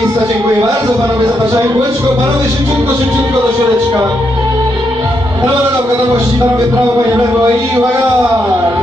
miejsca, dziękuję bardzo. Panowie zapraszają kółeczko, panowie szybciutko, szybciutko do środeczka. Prawa na gotowości, panowie prawo, panie w lewo i uwaga!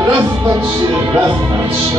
Raz, dwa, trzy, raz, dwa, trzy.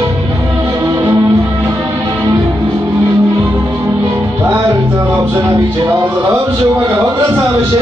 Bardzo dobrze nabicie, bardzo dobrze, uwaga, obracamy się.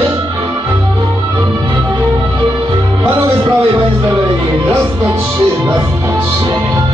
Panowie z prawej, panie z lewej. Raz, dwa, trzy, raz, dwa, trzy.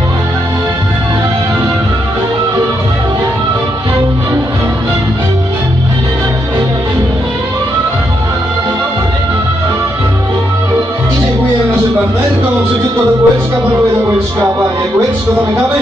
Partnerkom. Szybciutko do kółeczka, panowie do kółeczka, panie kółeczko, zamykamy.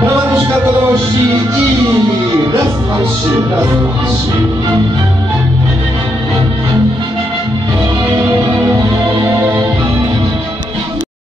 Prawa nóżka gotowości i raz, dwa, trzy, raz, dwa, trzy.